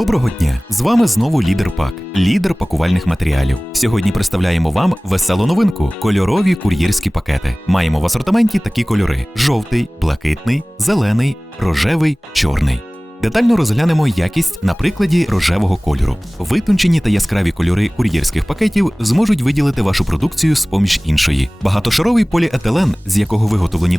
Доброго дня! З вами знову Лідер Пак, лідер пакувальних матеріалів. Сьогодні представляємо вам веселу новинку кольорові кур'єрські пакети. Маємо в асортименті такі кольори: жовтий, блакитний, зелений, рожевий, чорний. Детально розглянемо якість на прикладі рожевого кольору. Витончені та яскраві кольори кур'єрських пакетів зможуть виділити вашу продукцію з поміж іншої. Багатошаровий поліетилен, з якого виготовлені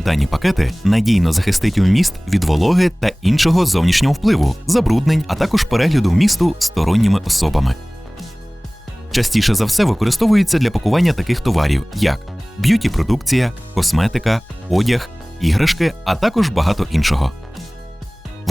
дані пакети, надійно захистить вміст від вологи та іншого зовнішнього впливу, забруднень, а також перегляду вмісту сторонніми особами. Частіше за все використовується для пакування таких товарів, як б'юті-продукція, косметика, одяг, іграшки, а також багато іншого.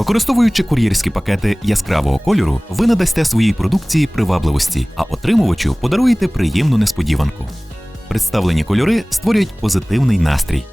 Використовуючи кур'єрські пакети яскравого кольору, ви надасте своїй продукції привабливості, а отримувачу подаруєте приємну несподіванку. Представлені кольори створюють позитивний настрій.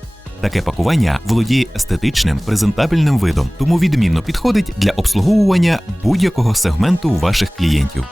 Таке пакування володіє естетичним презентабельним видом, тому відмінно підходить для обслуговування будь-якого сегменту ваших клієнтів.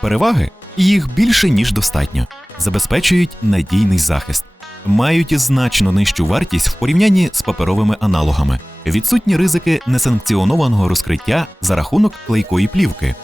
Переваги їх більше ніж достатньо, забезпечують надійний захист, мають значно нижчу вартість в порівнянні з паперовими аналогами, відсутні ризики несанкціонованого розкриття за рахунок клейкої плівки,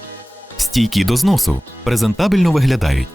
стійкі до зносу, презентабельно виглядають.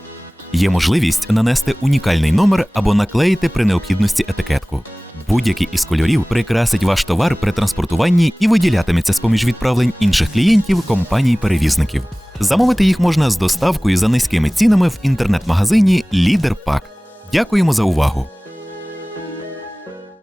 Є можливість нанести унікальний номер або наклеїти при необхідності етикетку. Будь-який із кольорів прикрасить ваш товар при транспортуванні і виділятиметься з поміж відправлень інших клієнтів компаній-перевізників. Замовити їх можна з доставкою за низькими цінами в інтернет-магазині Лідер Пак. Дякуємо за увагу!